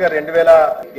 గా రెండు వేల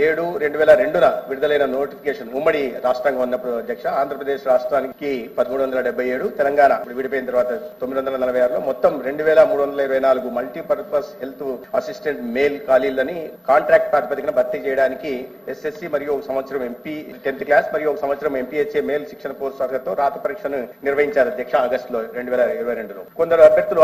ఏడు రెండు వేల రెండున విడుదలైన నోటిఫికేషన్ ఉమ్మడి రాష్ట్రంగా ఉన్నప్పుడు అధ్యక్ష ఆంధ్రప్రదేశ్ రాష్ట్రానికి పదమూడు వందల డెబ్బై ఏడు తెలంగాణ విడిపోయిన తర్వాత తొమ్మిది వందల నలభై ఆరులో మొత్తం రెండు వేల మూడు వందల ఇరవై నాలుగు మల్టీపర్పస్ హెల్త్ అసిస్టెంట్ మేల్ ఖాళీలని కాంట్రాక్ట్ ప్రాతిపదికన భర్తీ చేయడానికి ఎస్ఎస్సి మరియు ఒక సంవత్సరం ఎంపీ టెన్త్ క్లాస్ మరియు ఒక సంవత్సరం ఎంపీహెచ్ఏ మేల్ శిక్షణ కోర్సు అర్హతతో రాత పరీక్షను నిర్వహించారు అధ్యక్ష ఆగస్టులో రెండు వేల ఇరవై రెండులో. కొందరు అభ్యర్థులు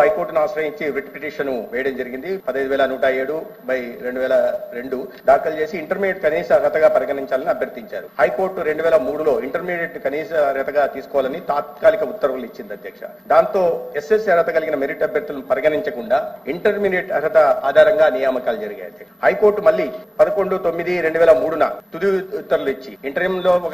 హైకోర్టును ఆశ్రయించి రిట్ పిటిషన్ వేయడం జరిగింది. పదహైదు వేల నూట ఏడు బై రెండు వేల రెండు దాఖలు చేసి ఇంటర్మీడియట్ కనీస అర్హతగా పరిగణించాలని అభ్యర్థించారు. హైకోర్టు రెండు వేల మూడులో ఇంటర్మీడియట్ కనీస అర్హతగా తీసుకోవాలని తాత్కాలిక ఉత్తర్వులు ఇచ్చింది అధ్యక్ష. దాంతో ఎస్ఎస్ అర్హత కలిగిన మెరిట్ అభ్యర్థులను పరిగణించకుండా ఇంటర్మీడియట్ అర్హత ఆధారంగా నియామకాలు జరిగాయి హైకోర్టు మళ్ళీ పదకొండు తొమ్మిది రెండు వేల మూడున తుది ఉత్తర్వులు ఇచ్చి ఇంటర్వ్యూ లో ఒక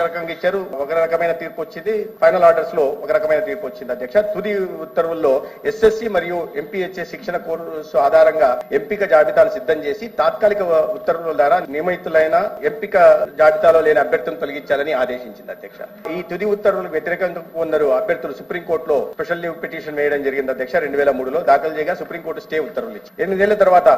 రకంగా ఇచ్చారు ఒక రకమైన తీర్పు వచ్చింది ఫైనల్ ఆర్డర్స్లో ఒక రకమైన తీర్పు వచ్చింది అధ్యక్ష. తుది ఉత్తర్వుల్లో ఎస్ఎస్సి మరియు ఎంపీహెచ్ఏ శిక్షణ కోర్సు ఆధారంగా ఎంపిక జాబితాను సిద్ధం చేసి తాత్కాలిక ఉత్తర్వులు ద్వారా నియమితులైన ఎంపిక జాబితాలో లేని అభ్యర్థులను తొలగించాలని ఆదేశించింది అధ్యక్ష. ఈ తుది ఉత్తర్వులకు వ్యతిరేకంగా కొందరు అభ్యర్థులు సుప్రీంకోర్టులో స్పెషల్ లీవ్ పిటిషన్ వేయడం జరిగింది అధ్యక్ష రెండు వేల మూడులో దాఖలు చేయగా సుప్రీంకోర్టు స్టే ఉత్తర్వులు ఇచ్చింది. ఎనిమిదేళ్ళ తర్వాత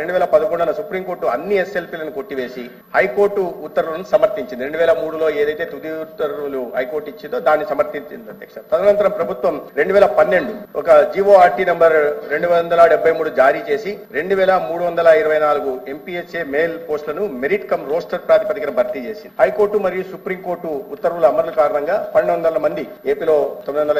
రెండు వేల పదకొండున సుప్రీంకోర్టు అన్ని ఎస్ఎల్పీలను కొట్టివేసి హైకోర్టు ఉత్తర్వులను సమర్థించింది. రెండు వేల మూడులో ఏదైతే తుది ఉత్తర్వులు హైకోర్టు ఇచ్చిందో దాన్ని సమర్థించింది అధ్యక్ష. తదనంతరం ప్రభుత్వం రెండు వేల పన్నెండు ఒక జీవోఆర్టీ నంబర్ రెండు వందల డెబ్బై మూడు జారీ చేసి రెండు వేల మూడు వందల ఇరవై నాలుగు ఎంపీహెచ్ఏ మేల్ పోస్టులను మెరిట్ కమ్ రోస్టర్ ప్రాతిపదికన భర్తీ చేసింది. హైకోర్టు మరియు సుప్రీంకోర్టు ఉత్తర్వుల అమలు కారణంగా పన్నెండు వందల మంది ఏపీలో తొమ్మిది వందల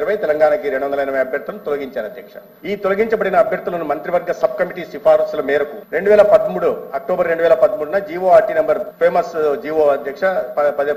ఇరవై తెలంగాణకి రెండు వందల ఎనభై అభ్యర్థులను తొలగించారు అధ్యక్ష. ఈ తొలగించబడిన అభ్యర్థులను మంత్రివర్గ సబ్ కమిటీ సిఫారసుల మేరకు రెండు వేల పదమూడు అక్టోబర్ రెండు వేల పదమూడున జీవోఆర్టీ నంబర్ ఫేమస్ జీవో అధ్యక్ష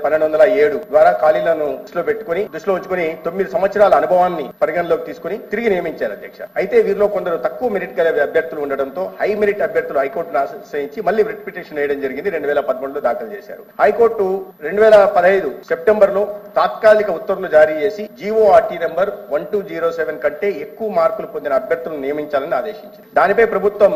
పన్నెండు వందల ఏడు ద్వారా ఖాళీలను దృష్టిలో పెట్టుకుని దృష్టిలో ఉంచుకుని తొమ్మిది సంవత్సరాల అనుభవాన్ని పరిగణలోకి తీసుకుని తిరిగి నియమించారు అధ్యక్ష. అయితే వీరిలో కొందరు తక్కువ మెరిట్ గల అభ్యర్థులు ఉండడంతో హై మెరిట్ అభ్యర్థులు హైకోర్టును ఆశ్రయించి మళ్ళీ రిట్ పిటిషన్ వేయడం జరిగింది. రెండు వేల పదమూడులో దాఖలు చేశారు. హైకోర్టు రెండు వేల పదహైదు సెప్టెంబర్లో తాత్కాలిక ఉత్తర్వులు జారీ చేసి GORT number one two zero seven కంటే ఎక్కువ మార్కులు పొందిన అభ్యర్థులను నియమించాలని ఆదేశించింది. దానిపై ప్రభుత్వం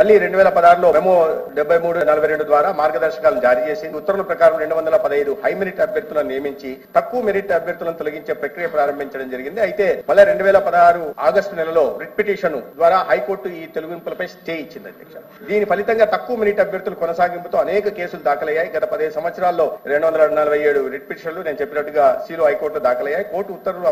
మళ్ళీ రెండు వేల పదహారులో మెమో డెబ్బై మూడు నలభై రెండు ద్వారా మార్గదర్శకాలను జారీ చేసి ఉత్తర్వుల ప్రకారం రెండు వందల పదహైదు హై మెరిట్ అభ్యర్థులను నియమించి తక్కువ మెరిట్ అభ్యర్థులను తొలగించే ప్రక్రియ ప్రారంభించడం జరిగింది. అయితే మళ్ళీ రెండు వేల పదహారు ఆగస్టు నెలలో రిట్ పిటిషన్ ద్వారా హైకోర్టు ఈ తొలగింపులపై స్టే ఇచ్చింది అధ్యక్ష. దీని ఫలితంగా తక్కువ మెరిట్ అభ్యర్థుల కొనసాగింపుతో అనేక కేసులు దాఖలయ్యాయి. గత పదిహేను సంవత్సరాల్లో రెండు వందల నలభై ఏడు రిట్ పిటిషన్లు నేను చెప్పినట్టుగా సీలో హైకోర్టులో దాఖలయ్యాయి. కోర్టు ఉత్తర్వులు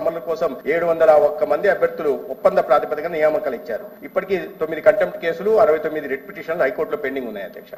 అమలు కోసం ఏడు వందల ఒక్క మంది అభ్యర్థులు ఒప్పంద ప్రాతిపదికన నియామకాలు ఇచ్చారు. ఇప్పటికీ తొమ్మిది కంటెంప్ట్ కేసులు అరవై తొమ్మిది రిట్ పిటిషన్లు హైకోర్టులో పెండింగ్ ఉన్నాయి అధ్యక్ష.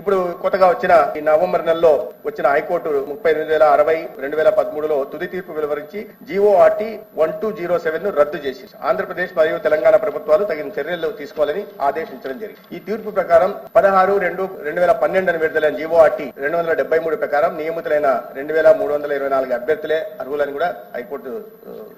ఇప్పుడు కొత్తగా వచ్చిన ఈ నవంబర్ నెలలో వచ్చిన హైకోర్టు ముప్పై ఎనిమిది వేల అరవై రెండు వేల పదమూడులో తుది తీర్పు వెలువరించి జీఓఆర్టీ వన్ టూ జీరో సెవెన్ను రద్దు చేసి ఆంధ్రప్రదేశ్ మరియు తెలంగాణ ప్రభుత్వాలు తగిన చర్యలు తీసుకోవాలని ఆదేశించడం జరిగింది. ఈ తీర్పు ప్రకారం పదహారు రెండు రెండు వేల పన్నెండున విడుదలైన జీఓఆర్టీ రెండు వందల డెబ్బై మూడు ప్రకారం నియమితులైన రెండు వేల మూడు వందల ఇరవై నాలుగు అభ్యర్థులే అర్హులని కూడా హైకోర్టు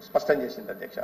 స్పష్టం చేసింది అధ్యక్ష.